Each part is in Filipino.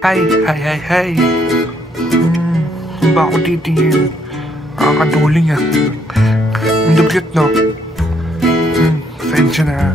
Hi, hi, hi, hi. Hmm, ba ako titingin? Nakakaduling ah. Ang dugyot, no? Hmm, pasensya na.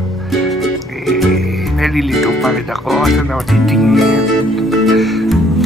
Eh, nalilito pa rin ako. Saan ako titingin?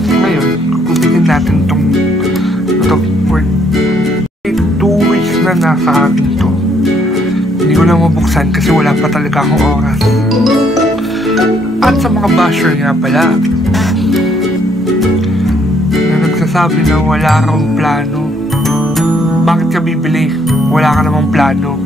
Ngayon, kupitin natin tong ito. Eh, Two weeks na nasa akin to. Hindi ko na mabuksan kasi wala pa talaga akong oras. At sa mga basher nga pala, nagsasabi na wala kang plano. Bakit ka bibili? Wala ka namang plano.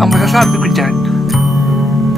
Ang masasabi ko dyan,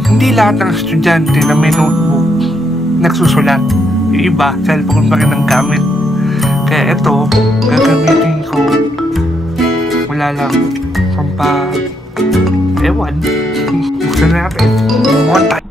hindi lahat ng estudyante na may notebook nagsusulat. Yung iba, cellphone pa rin ang gamit. Kaya ito, gagamitin ko. Wala lang. Pampa... Ewan. Buksan na natin. One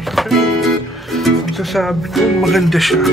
nagkaroon na to. Ang sasabi ko, maganda siya.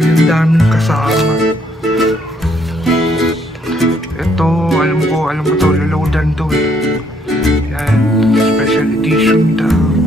Ang daming kasama. Ito, alam ko, alam ko to, loloadan to eh. Yan, special edition daw.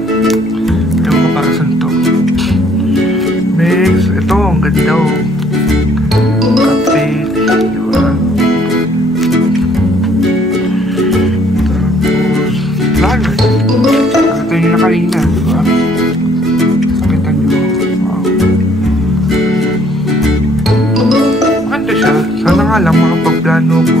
Makapagplano ko.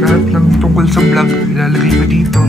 Lahat ng tungkol sa vlog, ilalagay ko dito.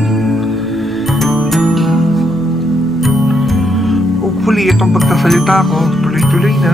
Hopefully, itong pagsasalita ko, tuloy-tuloy na.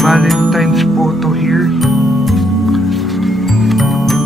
Valentine's photo here.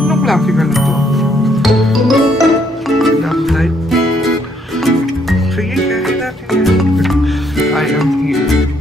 Anong klase ka na to? Love life. Sige, kaya natin yan. I am here.